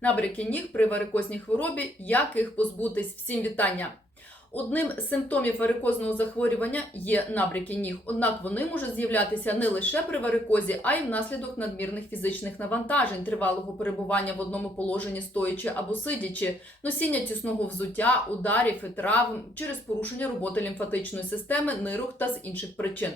Набряки ніг при варикозній хворобі, як їх позбутись? Всім вітання! Одним з симптомів варикозного захворювання є набряки ніг. Однак вони можуть з'являтися не лише при варикозі, а й внаслідок надмірних фізичних навантажень, тривалого перебування в одному положенні стоячи або сидячи, носіння тісного взуття, ударів і травм через порушення роботи лімфатичної системи, нирок та з інших причин.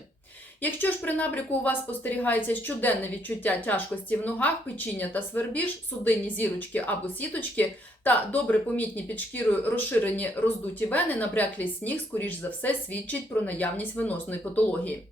Якщо ж при набріку у вас спостерігається щоденне відчуття тяжкості в ногах, печіння та свербіж, судинні зірочки або сіточки та добре помітні під шкірою розширені роздуті вени, набряклість сніг, скоріш за все, свідчить про наявність виносної патології.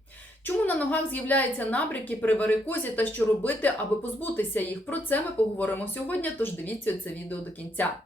Чому на ногах з'являються набряки при варикозі та що робити, аби позбутися їх? Про це ми поговоримо сьогодні, тож дивіться це відео до кінця.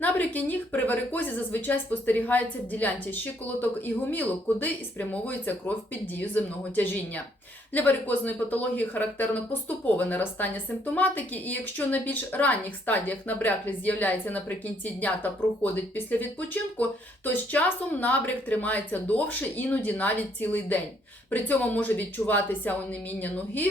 Набряки ніг при варикозі зазвичай спостерігаються в ділянці щиколоток і гомілок, куди і спрямовується кров під дію земного тяжіння. Для варикозної патології характерно поступове наростання симптоматики, і якщо на більш ранніх стадіях набряклість з'являється наприкінці дня та проходить після відпочинку, то з часом набряк тримається довше, іноді навіть цілий день. При цьому може відчуватися онеміння ноги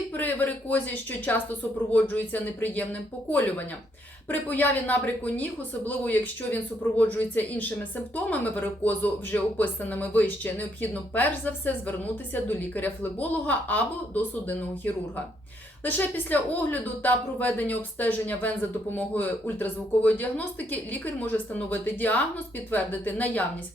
при варикозі, що часто супроводжується неприємним поколюванням. При появі набрику ніг, особливо якщо він супроводжується іншими симптомами варикозу, вже описаними вище, необхідно перш за все звернутися до лікаря-флеболога або до судинного хірурга. Лише після огляду та проведення обстеження вен за допомогою ультразвукової діагностики лікар може встановити діагноз, підтвердити наявність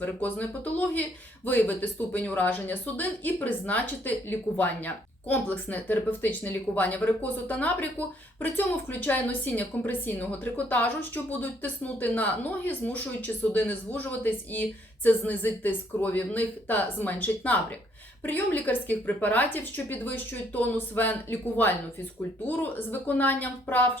варикозної патології, виявити ступень ураження судин і призначити лікування. Комплексне терапевтичне лікування варикозу та набряку при цьому включає носіння компресійного трикотажу, що будуть тиснути на ноги, змушуючи судини звужуватись, і це знизить тиск крові в них та зменшить набряк. Прийом лікарських препаратів, що підвищують тонус вен, лікувальну фізкультуру з виконанням вправ,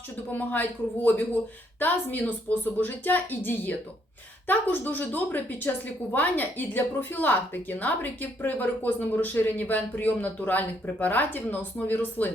що допомагають кровообігу, та зміну способу життя і дієту. Також дуже добре під час лікування і для профілактики набряків при варикозному розширенні вен прийом натуральних препаратів на основі рослин.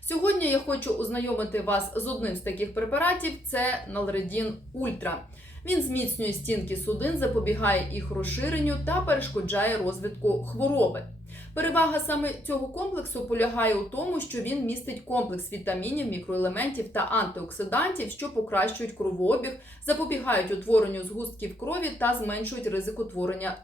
Сьогодні я хочу ознайомити вас з одним з таких препаратів це Налредін Ультра. Він зміцнює стінки судин, запобігає їх розширенню та перешкоджає розвитку хвороби. Перевага саме цього комплексу полягає у тому, що він містить комплекс вітамінів, мікроелементів та антиоксидантів, що покращують кровообіг, запобігають утворенню згустків крові та зменшують ризик утворення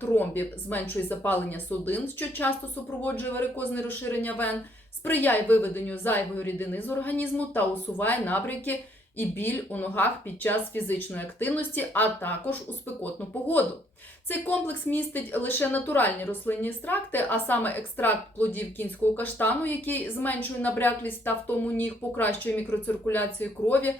тромбів, зменшують запалення судин, що часто супроводжує варикозне розширення вен, сприяє виведенню зайвої рідини з організму та усуває набряки і біль у ногах під час фізичної активності, а також у спекотну погоду. Цей комплекс містить лише натуральні рослинні екстракти, а саме екстракт плодів кінського каштану, який зменшує набряклість та втому ніг, покращує мікроциркуляцію крові,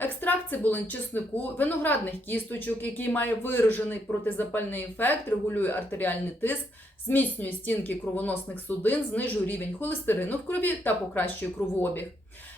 екстракт цибулин чеснику, виноградних кісточок, який має виражений протизапальний ефект, регулює артеріальний тиск, зміцнює стінки кровоносних судин, знижує рівень холестерину в крові та покращує кровообіг.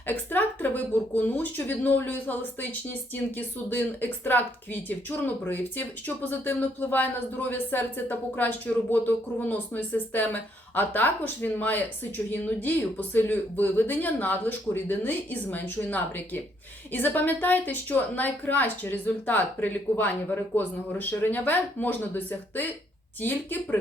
Екстракт трави буркуну, що відновлює еластичні стінки судин, екстракт квітів чорнобривців, що позитивно впливає на здоров'я серця та покращує роботу кровоносної системи. А також він має сичогінну дію, посилює виведення надлишку рідини і зменшує набряки. І запам'ятайте, що найкращий результат при лікуванні варикозного розширення вен можна досягти тільки при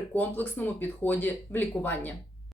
комплексному підході в лікуванні.